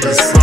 the.